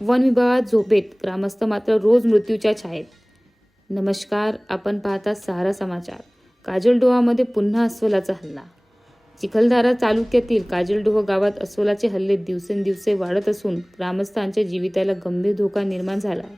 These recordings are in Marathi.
वन विभागात झोपेत ग्रामस्थ मात्र रोज मृत्यूच्या छायेत. नमस्कार आपण पाहता सहारा समाचार. काजलडोहामध्ये पुन्हा अस्वलाचा हल्ला. चिखलदरा तालुक्यातील काजलडोह गावात अस्वलाचे हल्ले दिवसेंदिवसे वाढत असून ग्रामस्थांच्या जीविताला गंभीर धोका निर्माण झाला आहे.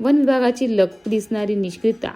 वन विभागाची लक दिसणारी निष्क्रियता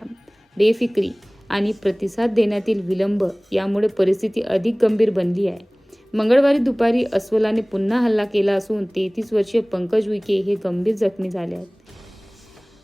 बेफिक्री आणि प्रतिसाद देण्यातील विलंब यामुळे परिस्थिती अधिक गंभीर बनली आहे. मंगळवारी दुपारी अस्वलाने पुन्हा हल्ला केला असून तेहतीस वर्षीय पंकज विके हे गंभीर जखमी झाले आहेत.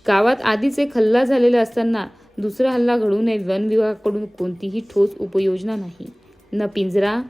गावात आधीच एक हल्ला झालेला असताना दुसरा हल्ला घडू नये वन विभागाकडून कोणतीही ठोस उपयोजना नाही. न पिंजरा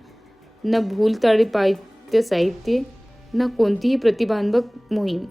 न भूलताळी पाहित्य साहित्य न कोणतीही प्रतिबंधक मोहीम.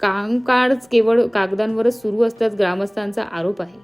कामकाज केवळ कागदांवरच सुरू असल्यास ग्रामस्थांचा आरोप आहे.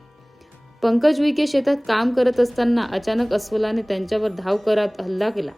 पंकज विके शेतात काम करत असताना अचानक अस्वलाने त्यांच्यावर धाव करत हल्ला केला.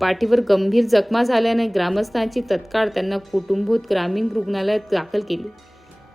पाठीवर गंभीर जखमा झाल्याने ग्रामस्थांची तत्काळ त्यांना कुटुंबोत ग्रामीण रुग्णालयात दाखल केले.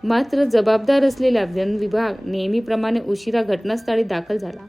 मात्र जबाबदार असलेला वन विभाग नेहमीप्रमाणे उशिरा घटनास्थळी दाखल झाला.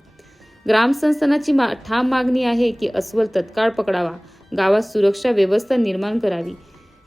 ग्रामसंस्थानाची मा ठाम मागणी आहे की अस्वल तत्काळ पकडावा गावात सुरक्षा व्यवस्था निर्माण करावी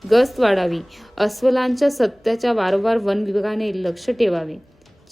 गस्त वाढावी अस्वलांच्या सत्याच्या वारंवार वन विभागाने लक्ष ठेवावे.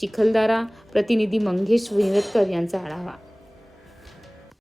चिखलदारा प्रतिनिधी मंगेश विनतकर यांचा आढावा.